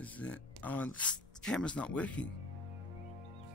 Is it? Oh, this camera's not working.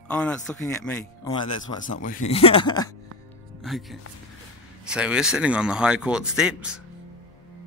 Oh no, it's looking at me. Alright, that's why it's not working. okay. So we're sitting on the High Court steps.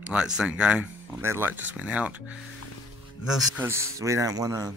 Lights don't go. Well, that light just went out. This because we don't want to.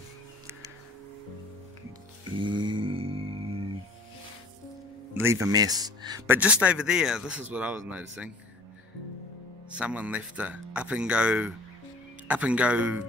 Mm, leave a mess. But just over there, this is what I was noticing. Someone left a up and go, up and go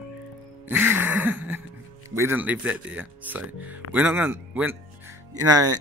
we didn't leave that there, so we're not gonna. When you know,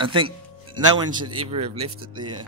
I think no one should ever have left it there.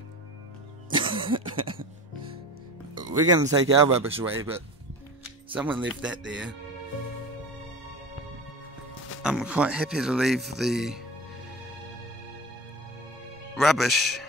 we're gonna take our rubbish away, but someone left that there. I'm quite happy to leave the rubbish.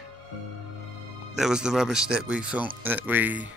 That was the rubbish that we felt that we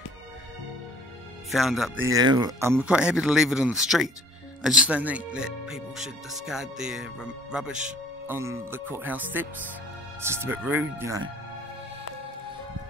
found up there, I'm quite happy to leave it on the street. I just don't think that people should discard their um, rubbish on the courthouse steps. It's just a bit rude, you know.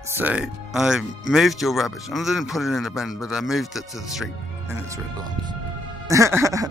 So I moved your rubbish. I didn't put it in a bin, but I moved it to the street, and it's where it belongs.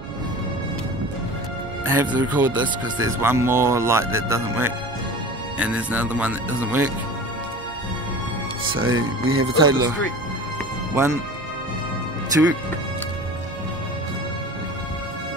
I have to record this because there's one more light that doesn't work, and there's another one that doesn't work. So we have a total of one, two,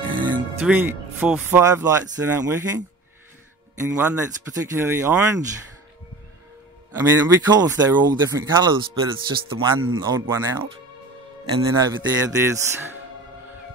and three, four, five lights that aren't working, and one that's particularly orange. I mean, it'd be cool if they were all different colours, but it's just the one odd one out. And then over there, there's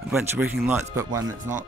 a bunch of working lights, but one that's not.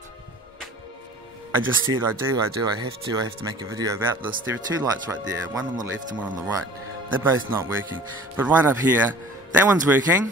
I just said I do, I do, I have to, I have to make a video about this. There are two lights right there, one on the left and one on the right. They're both not working. But right up here, that one's working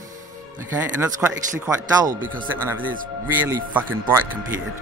okay and it's quite actually quite dull because that one over there is really fucking bright compared.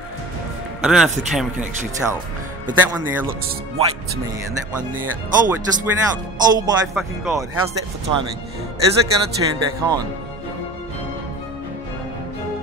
I don't know if the camera can actually tell but that one there looks white to me and that one there oh it just went out. Oh my fucking god how's that for timing? Is it gonna turn back on?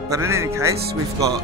But in any case we've got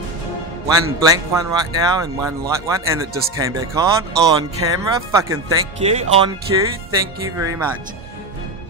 one blank one right now and one light one and it just came back on on camera. Fucking thank you on cue thank you very much.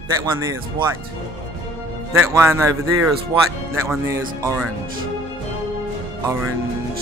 That one there is white that one over there is white, that one there is orange. Orange,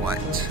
white.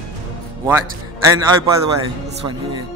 White, and oh by the way, this one here,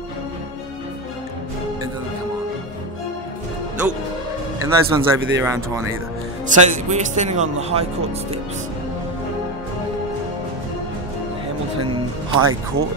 it doesn't come on. Nope. And those ones over there aren't on either. So we're standing on the High Court steps. Hamilton High Court.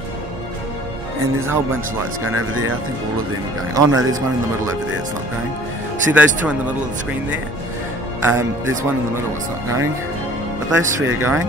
And there's a whole bunch of lights going over there. I think all of them are going. Oh no, there's one in the middle over there. It's not going. See those two in the middle of the screen there? Um, there's one in the middle that's not going, but those three are going.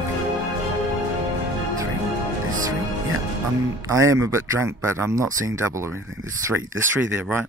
Three, there's three. Yeah, I'm. I am a bit drunk, but I'm not seeing double or anything. There's three. There's three there, right?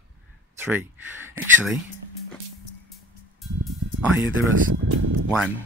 Three, actually. Oh yeah, there is. One,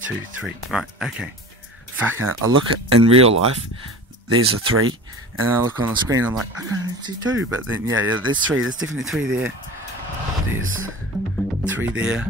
two, three. Right. Okay. Fuck. I look at in real life. There's a three, and I look on the screen. I'm like, I can't see two, but then yeah, yeah. There's three. There's definitely three there. There's three there,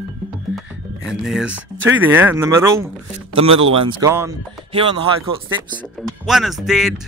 and there's two there in the middle. The middle one's gone. Here on the High Court steps, one is dead,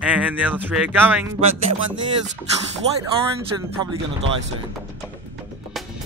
and the other three are going, but that one there is quite orange and probably going to die soon.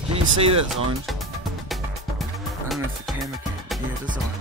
Can you see that it's orange? I don't know if the camera can. Yeah, it is orange.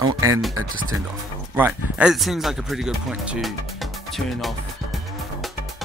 Oh, and it just turned off. Right, it seems like a pretty good point to turn off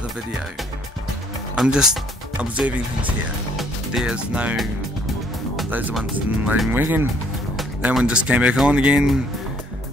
the video. I'm just observing things here. There's no, those are ones not even working. That one just came back on again,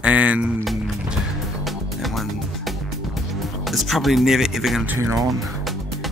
and that one is probably never ever going to turn on.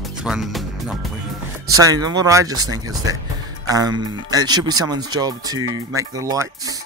This one not working. So what I just think is that um, it should be someone's job to make the lights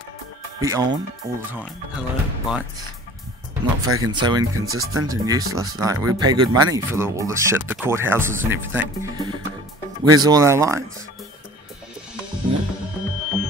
be on all the time. Hello, lights not fucking so inconsistent and useless. Like we pay good money for the, all the shit, the courthouses and everything. Where's all our lights? Yeah.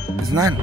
There's none.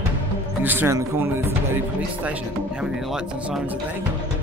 And just around the corner there's the bloody police station. How many lights and sirens are they got?